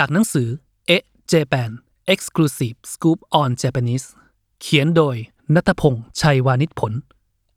จากหนังสือเอ๊ะ Japan Exclusive Scoop on Japanese เขียนโดยนัทพงษ์ชัยวานิชผล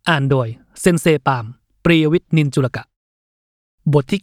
อ่านโดยเซนเซปาม ปรียวิทย์นินจุลกะ บทที่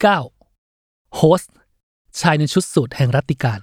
9 host ชายในชุดสูทแห่งรัตติกาล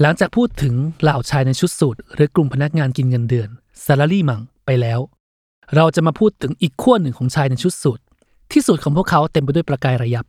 หลังจากพูดถึงเหล่าชายในชุดสูทหรือกลุ่มพนักงานกินเงินเดือนซาลารีมังไปแล้ว เราจะมาพูดถึงอีกขั้วหนึ่งของชายในชุดสูทที่สูทของพวกเขาเต็มไปด้วยประกายระยับ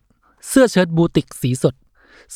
เสื้อเชิ้ตบูติกสีสด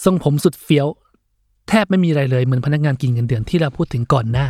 ทรงผมสุดเฟี้ยว แทบไม่มีอะไรเลยเหมือนพนักงานกินเงินเดือนที่เราพูดถึงก่อนหน้า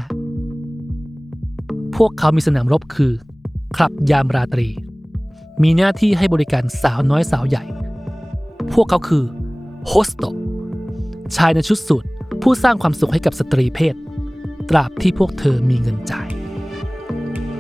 พวกเขามีสนามรบคือ คลับยามราตรี มีหน้าที่ให้บริการสาวน้อยสาวใหญ่ พวกเขาคือโฮสโตชายในชุดสูทผู้สร้างความสุขให้กับสตรีเพศ ตราบที่พวกเธอมีเงินจ่าย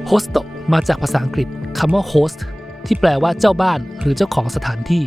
โฮสโตมาจากภาษาอังกฤษคำว่า host ที่แปลว่าเจ้าบ้านหรือเจ้าของสถานที่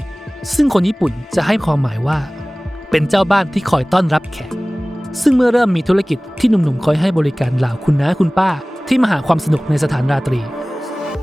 ซึ่งคนญี่ปุ่นจะให้ความหมายว่า เป็นเจ้าบ้านที่คอยต้อนรับแขก ซึ่งเมื่อเริ่มมีธุรกิจที่หนุ่มๆคอยให้บริการเหล่าคุณน้าคุณป้า ที่มาหาความสนุกในสถานราตรี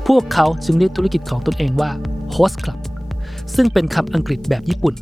พวกเขาจึงเรียกธุรกิจของตนเองว่า host club ซึ่งเป็นคำอังกฤษแบบญี่ปุ่น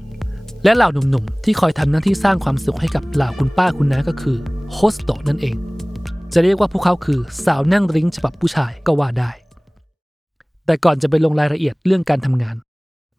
และเหล่าหนุ่มๆที่คอยทำหน้าที่สร้างความสุขให้กับเหล่าคุณป้าคุณน้าก็คือโฮสโตนั่นเอง จะเรียกว่าพวกเขาคือสาวนั่งริ้งฉบับผู้ชายก็ว่าได้ แต่ก่อนจะไปลงรายละเอียดเรื่องการทำงาน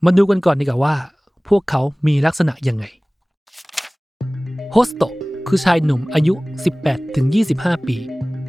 มาดูกันก่อนดีกว่าว่า พวกเขามีลักษณะยังไง โฮสโตคือชายหนุ่มอายุ 18-25 ปี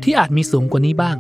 ที่อาจมีสูงกว่านี้บ้าง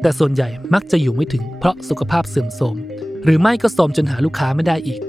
แต่ส่วนใหญ่มักจะอยู่ไม่ถึงเพราะสุขภาพเสื่อมโทรม หรือไม่ก็โทรมจนหาลูกค้าไม่ได้อีก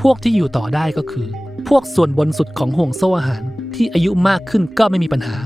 พวกที่อยู่ต่อได้ก็คือ พวกส่วนบนสุดของห่วงโซ่อาหารที่อายุมากขึ้นก็ไม่มีปัญหา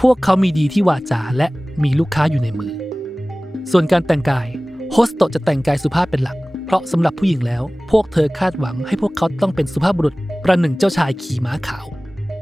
พวกเขามีดีที่วาจาและมีลูกค้าอยู่ในมือ ส่วนการแต่งกาย โฮสโตจะแต่งกายสุภาพเป็นหลัก เพราะสำหรับผู้หญิงแล้ว พวกเธอคาดหวังให้พวกเขาต้องเป็นสุภาพบุรุษประหนึ่งเจ้าชายขี่ม้าขาว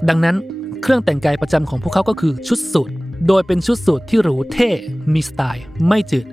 ดังนั้นเครื่องแต่งกายประจำของพวกเขาก็คือชุดสูทโดยเป็นชุดสูทที่หรูเท่ มีสไตล์ ไม่จืด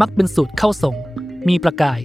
มักเป็นสูทเข้าทรง มีประกาย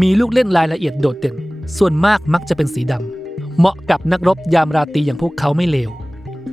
มีลูกเล่นรายละเอียดโดดเด่น ส่วนมากมักจะเป็นสีดำเหมาะกับนักรบยามราตรีอย่างพวกเขาไม่เลว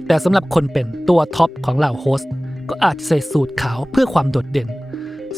แต่สำหรับคนเป็นตัว top ของเหล่า host ก็อาจจะใส่สูทขาวเพื่อความโดดเด่น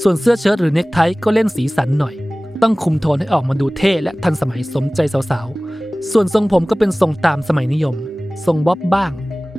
ส่วนเสื้อเชิ้ตหรือเนคไทก็เล่นสีสันหน่อย ต้องคุมโทนให้ออกมาดูเท่และทันสมัยสมใจสาวๆ ส่วนทรงผมก็เป็นทรงตามสมัยนิยม ทรงบ๊อบบ้าง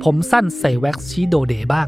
ผมสั้นใส่แว็กซ์ชีโดเดบ้าง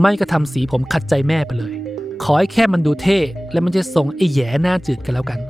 ไม่ก็ทำสีผมขัดใจแม่ไปเลย ขอให้แค่มันดูเท่และม่ใช่ทรงไอ้แย่หน้าจืดกันแล้วกัน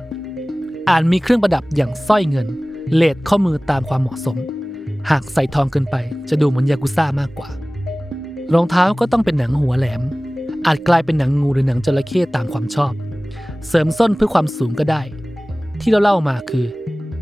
อาจมีเครื่องประดับอย่างสร้อยเงิน เลดข้อมือตามความเหมาะสม หากใส่ทองเกินไป จะดูเหมือนยากุซ่ามากกว่า รองเท้าก็ต้องเป็นหนังหัวแหลม อาจกลายเป็นหนังงูหรือหนังจระเข้ตามความชอบ เสริมส้นเพื่อความสูงก็ได้ ที่เราเล่ามาคือ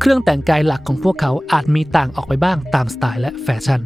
เครื่องแต่งกายหลักของพวกเขาอาจมีต่างออกไปบ้างตามสไตล์และแฟชั่น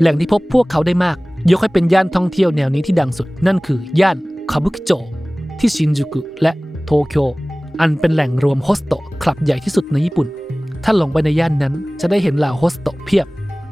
แหล่งที่พบพวกเขาได้มาก ยกให้เป็นย่านท่องเที่ยวแนวนี้ที่ดังสุด นั่นคือย่านคาบุกิโจที่ชินจูกุและโตเกียวอันเป็นแหล่งรวมโฮสโตคลับใหญ่ที่สุดในญี่ปุ่น ถ้าลงไปในย่านนั้นจะได้เห็นเหล่าโฮสโตเพียบ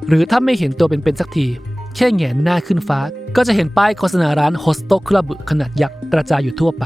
หรือถ้าไม่เห็นตัวเป็นๆสักที แค่แหงนหน้าขึ้นฟ้า ก็จะเห็นป้ายโฆษณาร้านโฮสโตคลับขนาดยักษ์กระจายอยู่ทั่วไป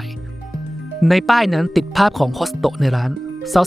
ในป้ายนั้นติดภาพของโฮสโตในร้าน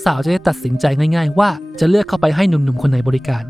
สาวๆ จะได้ตัดสินใจง่ายๆ ว่าจะเลือกเข้าไปให้หนุ่มๆ คนไหนบริการ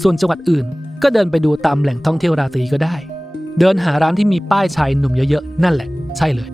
ส่วนจังหวัดอื่นก็เดินไปดูตามแหล่งท่องเที่ยวราตรีก็ได้ เดินหาร้านที่มีป้ายชายหนุ่มเยอะๆ นั่นแหละ ใช่เลย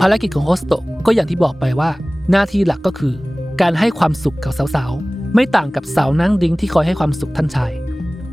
ภารกิจของโฮสโตก็อย่างที่บอกไปว่า หน้าที่หลักก็คือ การให้ความสุขกับสาวๆ ไม่ต่างกับสาวนั่ง drink ที่คอยให้ความสุขท่านชาย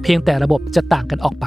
เพียงแต่ระบบจะต่างกันออกไป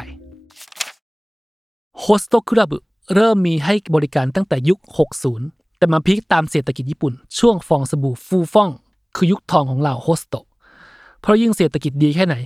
โฮสโตคลับ เริ่มมีให้บริการตั้งแต่ยุค 60 แต่มา peak ตามเศรษฐกิจญี่ปุ่น ช่วงฟองสบู่ฟูฟ่อง คือยุคทองของเหล่าโฮสโตเพราะยิ่งเศรษฐกิจดีแค่ไหน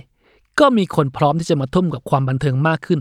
ก็มีคนพร้อมที่จะมาทุ่มกับความบันเทิงมากขึ้น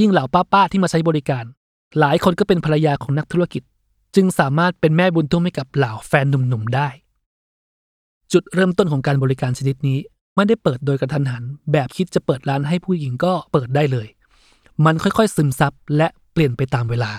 ยิ่งเหล่าป้าๆที่มาใช้บริการ หลายคนก็เป็นภรรยาของนักธุรกิจ จึงสามารถเป็นแม่บุญทุ่มให้กับเหล่าแฟนหนุ่มๆได้ จุดเริ่มต้นของการบริการชนิดนี้ไม่ได้เปิดโดยกระทันหัน แบบคิดจะเปิดร้านให้ผู้หญิงก็เปิดได้เลย มันค่อยๆซึมซับและ ปลี่ยนไปตามเวลา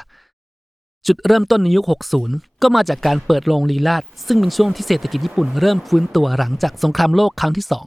จุดเริ่มต้นในยุค 60 ก็มาจากการเปิดโรงลีลาดซึ่งเป็นช่วงที่เศรษฐกิจญี่ปุ่นเริ่มฟื้นตัวหลังจากสงครามโลกครั้งที่สอง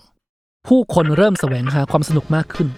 ผู้คนเริ่มแสวงหาความสนุกมากขึ้น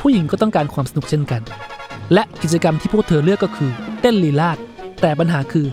ผู้หญิงก็ต้องการความสนุกเช่นกัน และกิจกรรมที่พวกเธอเลือกก็คือ เต้นลีลาดแต่ปัญหาคือ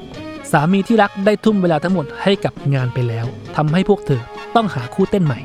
สามีที่รักได้ทุ่มเวลาทั้งหมดให้กับงานไปแล้วทำให้พวกเธอต้องหาคู่เต้นใหม่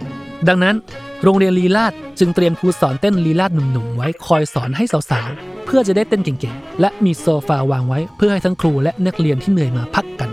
ดังนั้น โรงเรียนลีลาดจึงเตรียมครูสอนเต้นลีลาดหนุ่มๆไว้คอยสอนให้สาวๆ พื่อจะได้เต้นเก่งๆ และมีโซฟาวางไว้เพื่อให้ทั้งครูและนักเรียนที่เหนื่อยมาพักกัน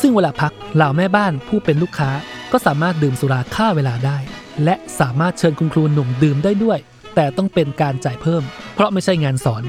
ซึ่งเวลาพักเหล่าแม่บ้านผู้เป็นลูกค้าก็สามารถดื่มสุราค่าเวลาได้ และสามารถเชิญคุณครูหนุ่มดื่มได้ด้วย แต่ต้องเป็นการจ่ายเพิ่ม เพราะไม่ใช่งานสอน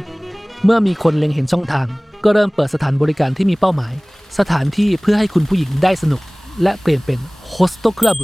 เมื่อมีคนเล็งเห็นช่องทาง ก็เริ่มเปิดสถานบริการที่มีเป้าหมาย สถานที่เพื่อให้คุณผู้หญิงได้สนุก และเปลี่ยนเป็นโฮสโตคลับ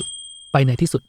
ไปในที่สุด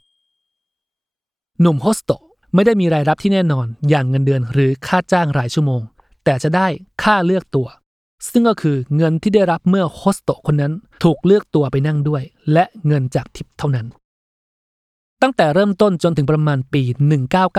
หนุ่มโฮสโต ไม่ได้มีรายรับที่แน่นอนอย่างเงินเดือนหรือค่าจ้างรายชั่วโมง แต่จะได้ค่าเลือกตัว ซึ่งก็คือเงินที่ได้รับเมื่อโฮสโตคนนั้นถูกเลือกตัวไปนั่งด้วย และเงินจากทิปเท่านั้น ตั้งแต่เริ่มต้นจนถึงประมาณปี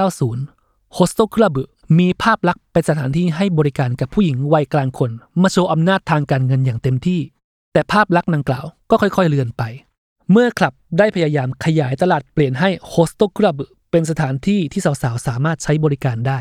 1990โฮสโตคลับมีภาพลักษณ์เป็นสถานที่ให้บริการกับผู้หญิงวัยกลางคน มาโชว์อำนาจทางการเงินอย่างเต็มที่ แต่ภาพลักษณ์ดังกล่าวก็ค่อยๆเลือนไป เมื่อคลับได้พยายามขยายตลาดเปลี่ยนให้โฮสโตคลับ เป็นสถานที่ที่สาวๆ สามารถใช้บริการได้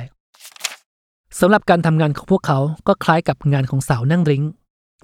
สำหรับการทำงานของพวกเขาก็คล้ายกับงานของสาวนั่งริ้ง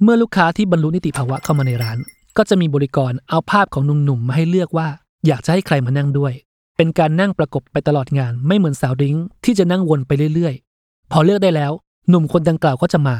เมื่อลูกค้าที่บรรลุนิติภาวะเข้ามาในร้าน ก็จะมีบริกรเอาภาพของหนุ่มๆ มาให้เลือกว่า อยากจะให้ใครมานั่งด้วย เป็นการนั่งประกบไปตลอดงานไม่เหมือนสาวริ้งที่จะนั่งวนไปเรื่อยๆ พอเลือกได้แล้ว หนุ่มคนดังกล่าวก็จะมา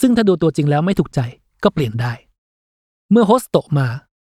ซึ่งถ้าดูตัวจริงแล้วไม่ถูกใจก็เปลี่ยนได้ เมื่อโฮสโตมา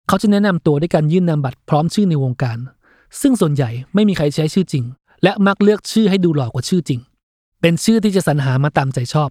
เขาจะแนะนำตัวด้วยการยื่นนามบัตรพร้อมชื่อในวงการ ซึ่งส่วนใหญ่ไม่มีใครใช้ชื่อจริง และมักเลือกชื่อให้ดูหล่อกว่าชื่อจริง เป็นชื่อที่จะสรรหามาตามใจชอบ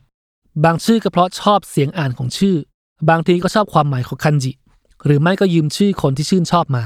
บางชื่อก็เพราะชอบเสียงอ่านของชื่อ บางทีก็ชอบความหมายของคันจิ หรือไม่ก็ยืมชื่อคนที่ชื่นชอบมา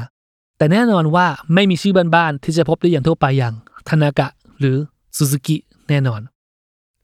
แต่แน่นอนว่าไม่มีชื่อบ้านๆที่จะพบได้อย่างทั่วไปอย่างทานากะ หรือซูซูกิแน่นอน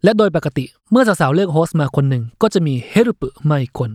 และโดยปกติเมื่อสาวๆเลือก host มาคนหนึ่งก็จะมีเฮรุปุมาอีกคน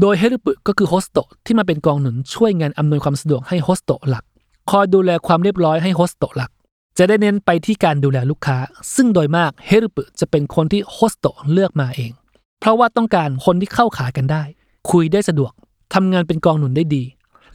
โดยเฮรุปุก็คือโฮสโตที่มาเป็นกองหนุนช่วยงานอำนวยความสะดวกให้โฮสโตหลัก คอยดูแลความเรียบร้อยให้โฮสโตหลัก จะได้เน้นไปที่การดูแลลูกค้า ซึ่งโดยมากเฮรุปจะเป็นคนที่โฮสโตเลือกมาเอง เพราะว่าต้องการคนที่เข้าขากันได้ คุยได้สะดวกทำงานเป็นกองหนุนได้ดี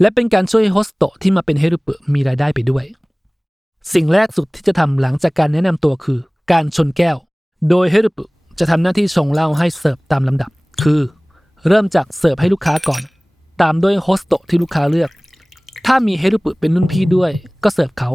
และเป็นการช่วยโฮสโตที่มาเป็นเฮรุปมีรายได้ไปด้วย สิ่งแรกสุดที่จะทำหลังจากการแนะนำตัวคือ การชนแก้ว โดยเฮรุปจะทำหน้าที่ชงเหล้าให้เสิร์ฟตามลำดับ คือ เริ่มจากเสิร์ฟให้ลูกค้าก่อน ตามด้วยโฮสโตที่ลูกค้าเลือก ถ้ามีเฮรุปุเป็นรุ่นพี่ด้วย ก็เสิร์ฟเขา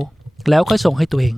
แล้วค่อยชงให้ตัวเอง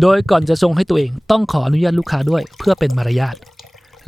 โดยก่อนจะชงให้ตัวเองต้องขออนุญาตลูกค้าด้วยเพื่อเป็นมารยาท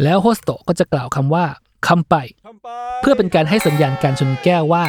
แล้วโฮสโตก็จะกล่าวคำว่าคำไป เพื่อเป็นการให้สัญญาณการชนแก้วว่า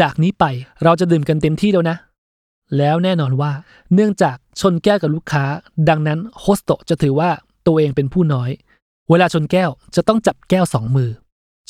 จากนี้ไปเราจะดื่มกันเต็มที่แล้วนะ แล้วแน่นอนว่า เนื่องจากชนแก้วกับลูกค้า ดังนั้นโฮสโตจะถือว่าตัวเองเป็นผู้น้อย เวลาชนแก้วจะต้องจับแก้วสองมือ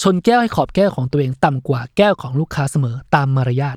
ชนแก้วให้ขอบแก้วของตัวเองต่ำกว่าแก้วของลูกค้าเสมอตามมารยาท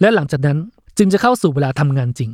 และหลังจากนั้นจึงจะเข้าสู่เวลาทำงานจริง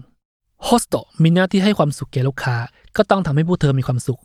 โฮสโตมีหน้าที่ให้ความสุขแก่ลูกค้า ก็ต้องทำให้พวกเธอมีความสุข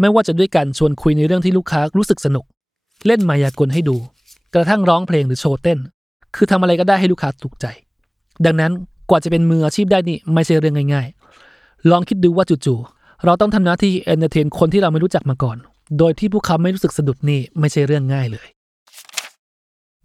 ไม่ว่าจะด้วยการชวนคุยในเรื่องที่ลูกค้ารู้สึกสนุก เล่นมายากลให้ดู กระทั่งร้องเพลงหรือโชว์เต้น คือทำอะไรก็ได้ให้ลูกค้าถูกใจ ดังนั้นกว่าจะเป็นมืออาชีพได้นี่ไม่ใช่เรื่องง่าย ๆ ลองคิดดูว่าจู่ๆเราต้องทำหน้าที่ entertain คนที่เราไม่รู้จักมาก่อน โดยที่พวกเขาไม่รู้สึกสะดุดนี่ไม่ใช่เรื่องง่ายเลย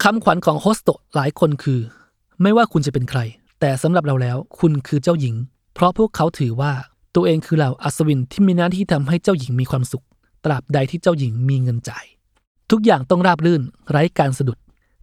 คำขวัญของโฮสโตหลายคนคือ ไม่ว่าคุณจะเป็นใคร แต่สำหรับเราแล้วคุณคือเจ้าหญิง เพราะพวกเขาถือว่าตัวเองคือเหล่าอัศวินที่มีหน้าที่ทำให้เจ้าหญิงมีความสุข ตราบใดที่เจ้าหญิงมีเงินจ่าย ทุกอย่างต้องราบรื่นไร้การสะดุด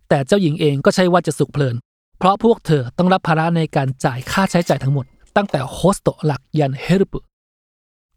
แต่เจ้าหญิงเองก็ใช่ว่าจะสุขเพลิน เพราะพวกเธอต้องรับภาระในการจ่ายค่าใช้จ่ายทั้งหมด ตั้งแต่โฮสโตหลักยันเฮรุป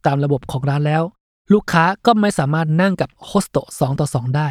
ตามระบบของร้านแล้ว ลูกค้าก็ไม่สามารถนั่งกับโฮสโตสองต่อสองได้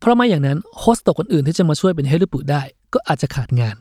เพราะไม่อย่างนั้นโฮสโตคนอื่นที่จะมาช่วยเป็นเฮรุปได้ก็อาจจะขาดงาน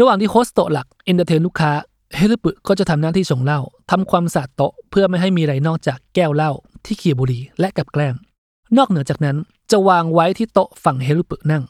ระหว่างที่โฮสโตหลัก entertain ลูกค้าเฮรุปุก็จะทำหน้าที่ส่งเหล้าทำความสะอาดโต๊ะเพื่อไม่ให้มีอะไรนอกจากแก้วเหล้าที่เคียบุหรี่และกับแกล้มนอกเหนือจากนั้นจะวางไว้ที่โต๊ะฝั่งเฮรุปุนั่ง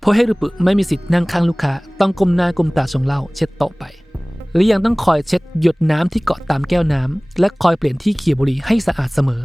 เพราะเฮรุปุไม่มีสิทธิ์นั่งข้างลูกค้า ต้องก้มหน้าก้มตาชงเหล้าเช็ดโต๊ะไป หรือยังต้องคอยเช็ดหยดน้ำที่เกาะตามแก้วน้ำและคอยเปลี่ยนที่เขียบุหรี่ให้สะอาดเสมอ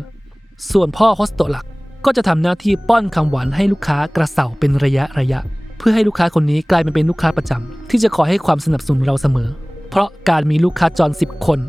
ส่วนพ่อโฮสโตะหลักก็จะทำหน้าที่ป้อนคำหวานให้ลูกค้ากระเสาเป็นระยะระยะ พื่อให้ลูกค้าคนนี้กลายมาเป็นลูกค้าประจำที่จะคอยให้ความสนับสนุนเราเสมอ เพราะการมีลูกค้าจร 10 คน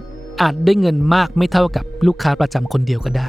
อาจได้เงินมากไม่เท่ากับลูกค้าประจำคนเดียวก็ได้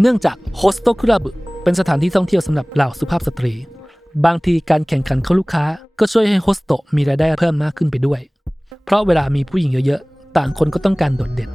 เนื่องจากโฮสโตคุราบุเป็นสถานที่ท่องเที่ยวสำหรับเหล่าสุภาพสตรี บางทีการแข่งขันเข้าลูกค้าก็ช่วยให้โฮสโตมีรายได้เพิ่มมากขึ้นไปด้วย เพราะเวลามีผู้หญิงเยอะๆต่างคนก็ต้องการโดดเด่น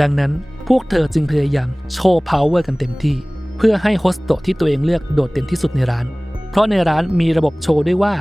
ดังนั้นพวกเธอจึงพยายาม show power กันเต็มที่ เพื่อให้โฮสโตที่ตัวเองเลือกโดดเด่นที่สุดในร้าน เพราะในร้านมีระบบโชว์ด้วยว่า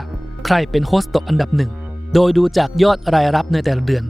ใครเป็นโฮสโตอันดับหนึ่ง โดยดูจากยอดรายรับในแต่ละเดือน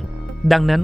ดังนั้น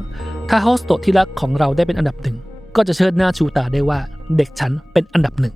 ถ้าโฮสโตที่รักของเราได้เป็นอันดับหนึ่งก็จะเชิดหน้าชูตาได้ว่าเด็กฉันเป็นอันดับหนึ่ง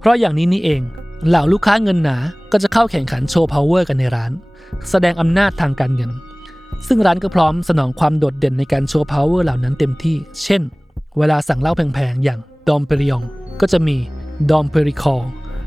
เพราะอย่างนี้นี่เอง เหล่าลูกค้าเงินหนาก็จะเข้าแข่งขัน show power กันในร้าน แสดงอำนาจทางการเงิน ซึ่งร้านก็พร้อมสนองความโดดเด่นในการ show power เหล่านั้นเต็มที่ เช่น เวลาสั่งเหล้าแพงๆ อย่างดอมเปริองก็จะมีดอมเปริคอล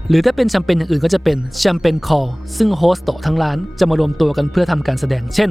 หรือถ้าเป็นแชมเปญอย่างอื่นก็จะเป็นแชมเปญคอลซึ่งโฮสต์โตทั้งร้านจะมารวมตัวกันเพื่อทำการแสดง เช่น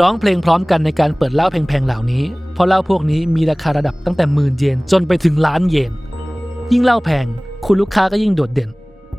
ร้องเพลงพร้อมกันในการเปิดเหล้าแพงๆเหล่านี้ เพราะเหล้าพวกนี้มีราคาระดับตั้งแต่หมื่นเยนจนไปถึงล้านเยน ยิ่งเหล้าแพง คุณลูกค้าก็ยิ่งโดดเด่น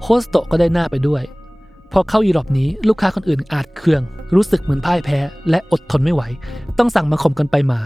โฮสโตก็ได้หน้าไปด้วย พอเข้ายุโรปนี้ลูกค้าคนอื่นอาจเคือง รู้สึกเหมือนพ่ายแพ้ และอดทนไม่ไหว ต้องสั่งมาข่มกันไปมา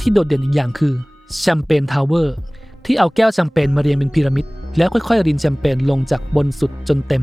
ที่โดดเด่นอีกอย่างคือแชมเปญ tower ที่เอาแก้วแชมเปญมาเรียงเป็นพีระมิด แล้วค่อยๆ รินแชมเปญลงจากบนสุดจนเต็ม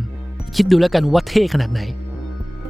คิดดูแล้วกันว่าเท่ขนาดไหน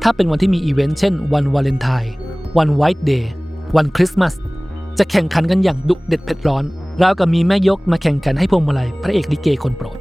ถ้าเป็นวันที่มีอีเวนต์เช่น วันวาเลนไทน์วัน White Day วันคริสต์มาสจะแข่งขันกันอย่างดุเด็ดเผ็ดร้อนราวกับมีแม่ยกมาแข่งกันให้พวงมาลัยพระเอกลิเกคนโปรด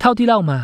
เท่าที่เล่ามา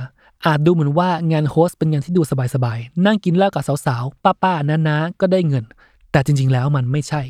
อาจดูเหมือนว่างาน host เป็นงานที่ดูสบายๆ นั่งกินเหล้ากับสาวๆ ป้าๆน้าๆ ก็ได้เงิน แต่จริงๆ แล้วมันไม่ใช่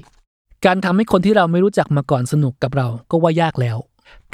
การทำให้คนที่เราไม่รู้จักมาก่อนสนุกกับเราก็ว่ายากแล้ว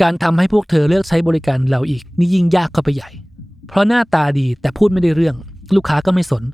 การทำให้พวกเธอเลือกใช้บริการเราอีกนี่ยิ่งยากเข้าไปใหญ่ เพราะหน้าตาดีแต่พูดไม่ได้เรื่อง ลูกค้าก็ไม่สน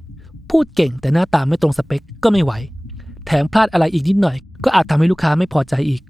พูดเก่งแต่หน้าตาไม่ตรงสเปคก็ไม่ไหว แถมพลาดอะไรอีกนิดหน่อย ก็อาจทำให้ลูกค้าไม่พอใจอีก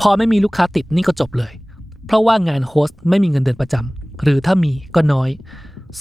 พอไม่มีลูกค้าติดนี่ก็จบเลย เพราะว่างานโฮสต์ไม่มีเงินเดือนประจำหรือถ้ามีก็น้อย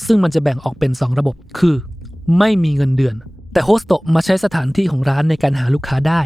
ซึ่งมันจะแบ่งออกเป็น 2 ระบบคือ ไม่มีเงินเดือน แต่โฮสต์โตมาใช้สถานที่ของร้านในการหาลูกค้าได้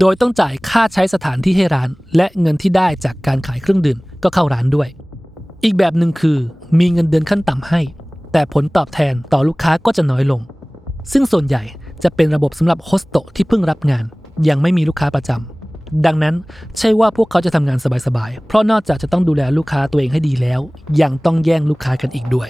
โดยต้องจ่ายค่าใช้สถานที่ให้ร้าน และเงินที่ได้จากการขายเครื่องดื่มก็เข้าร้านด้วย อีกแบบหนึ่งคือมีเงินเดือนขั้นต่ำให้ แต่ผลตอบแทนต่อลูกค้าก็จะน้อยลง ซึ่งส่วนใหญ่จะเป็นระบบสำหรับโฮสโตที่เพิ่งรับงาน ยังไม่มีลูกค้าประจำดังนั้นใช่ว่าพวกเขาจะทำงานสบายๆ เพราะนอกจากจะต้องดูแลลูกค้าตัวเองให้ดีแล้ว ยังต้องแย่งลูกค้ากันอีกด้วย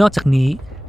นอกจากนี้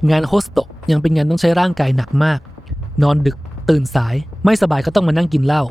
งานโฮสโตยังเป็นงานต้องใช้ร่างกายหนักมาก นอนดึกตื่นสาย ไม่สบายก็ต้องมานั่งกินเหล้า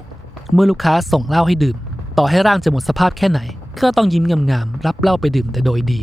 เมื่อลูกค้าส่งเหล้าให้ดื่ม ต่อให้ร่างจะหมดสภาพแค่ไหน ก็ต้องยิ้มงามๆรับเหล้าไปดื่มแต่โดยดี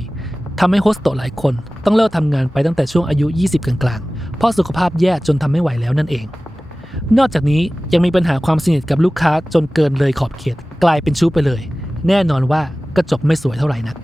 ทำให้โฮสต์โตหลายคนต้องเลิกทำงานไปตั้งแต่ช่วงอายุ 20 กลางๆเพราะสุขภาพแย่จนทำไม่ไหวแล้วนั่นเอง นอกจากนี้ยังมีปัญหาความสนิทกับลูกค้าจนเกินเลยขอบเขตกลายเป็นชู้ไปเลย แน่นอนว่าก็จบไม่สวยเท่าไหร่นัก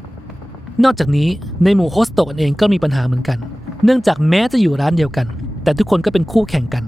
นอกจากนี้ในหมู่โฮสต์โตเองก็มีปัญหาเหมือนกัน เนื่องจากแม้จะอยู่ร้านเดียวกัน แต่ทุกคนก็เป็นคู่แข่งกัน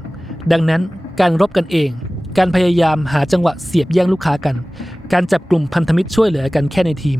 ดังนั้น การรบกันเอง การพยายามหาจังหวะเสียบแย่งลูกค้ากัน การจับกลุ่มพันธมิตรช่วยเหลือกันแค่ในทีม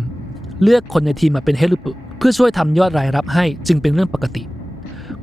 เลือกคนในทีมมาเป็นเฮลุปเพื่อช่วยทำยอดรายรับให้จึงเป็นเรื่องปกติ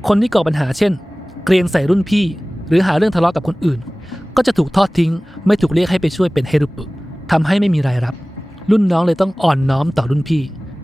คนที่ก่อปัญหาเช่น เกรียนใส่รุ่นพี่ หรือหาเรื่องทะเลาะกับคนอื่น ก็จะถูกทอดทิ้ง ไม่ถูกเรียกให้ไปช่วยเป็นเฮรุปุทำให้ไม่มีรายรับ รุ่นน้องเลยต้องอ่อนน้อมต่อรุ่นพี่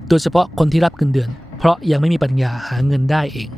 โดยเฉพาะคนที่รับเงินเดือน เพราะยังไม่มีปัญญาหาเงินได้เอง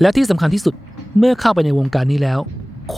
และที่สำคัญที่สุดเมื่อเข้าไปในวงการนี้แล้ว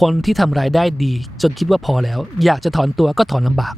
คนที่ทำรายได้ดี จนคิดว่าพอแล้ว อยากจะถอนตัวก็ถอนลำบาก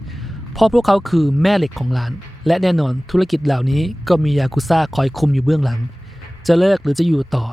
เพราะพวกเขาคือแม่เหล็กของร้าน และแน่นอนธุรกิจเหล่านี้ก็มียากุซ่าคอยคุมอยู่เบื้องหลัง จะเลิกหรือจะอยู่ต่อ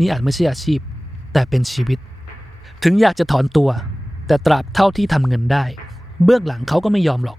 นี่อาจไม่ใช่อาชีพ แต่เป็นชีวิต ถึงอยากจะถอนตัว แต่ตราบเท่าที่ทำเงินได้ เบื้องหลังเขาก็ไม่ยอมหรอก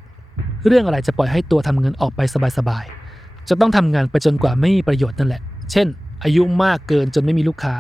เรื่องอะไรจะปล่อยให้ตัวทำเงินออกไปสบายๆจะต้องทำงานไปจนกว่าไม่มีประโยชน์นั่นแหละ เช่น อายุมากเกินจนไม่มีลูกค้า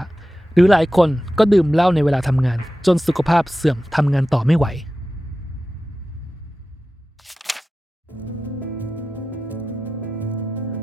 หรือหลายคนก็ดื่มเหล้าในเวลาทำงาน จนสุขภาพเสื่อมทำงานต่อไม่ไหว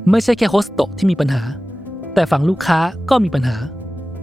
ไม่ใช่แค่โฮสโตที่มีปัญหา แต่ฝั่งลูกค้าก็มีปัญหา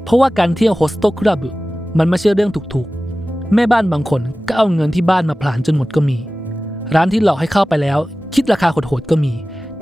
เพราะว่าการเที่ยวโฮสโตคราบุมันไม่ใช่เรื่องถูกๆ แม่บ้านบางคนก็เอาเงินที่บ้านมาผลาญจนหมดก็มี ร้านที่หลอกให้เข้าไปแล้ว คิดราคาโหดๆก็มี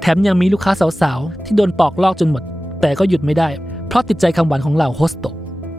แถมยังมีลูกค้าสาวๆ ที่โดนปอกลอกจนหมด แต่ก็หยุดไม่ได้ เพราะติดใจคำหวานของเหล่าโฮสโต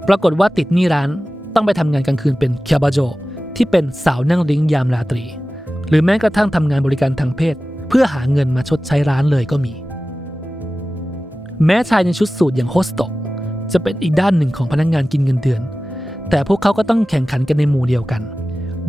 ปรากฏว่าติดหนี้ร้านต้องไปทำงานกลางคืนเป็นเคียบาโจที่เป็นสาวนั่งลิงยามราตรี หรือแม้กระทั่งทำงานบริการทางเพศ เพื่อหาเงินมาชดใช้ร้านเลยก็มี แม้ชายในชุดสูทอย่างโฮสโตจะเป็นอีกด้านหนึ่งของพนักงานกินเงินเดือน แต่พวกเขาก็ต้องแข่งขันกันในหมู่เดียวกัน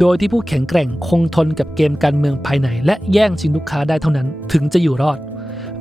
โดยที่ผู้แข็งแกร่งคงทนกับเกมการเมืองภายใน และแย่งชิงลูกค้าได้เท่านั้น ถึงจะอยู่รอด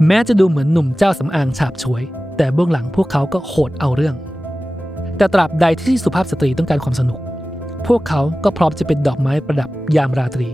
แม้จะดูเหมือนหนุ่มเจ้าสำอางฉาบฉวย แต่เบื้องหลังพวกเขาก็โหดเอาเรื่อง แต่ตราบใดที่สุภาพสตรีต้องการความสนุก พวกเขาก็พร้อมจะเป็นดอกไม้ประดับยามราตรี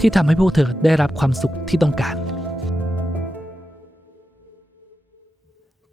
ที่ทำให้พวกเธอได้รับความสุขที่ต้องการ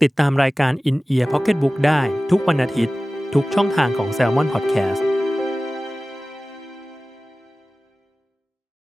ติดตามรายการ In Ear Pocket Book ได้ทุกวันอาทิตย์ ทุกช่องทางของ Salmon Podcast